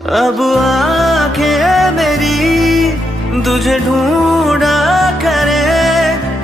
अब आँखें मेरी तुझे ढूंढा करे,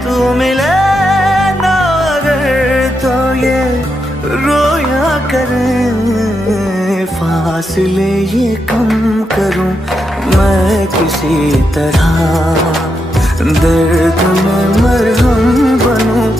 तू मिले ना अगर तो ये रोया करे। फासले ये कम करूँ मैं किसी तरह। दर्द में मरहम बनूं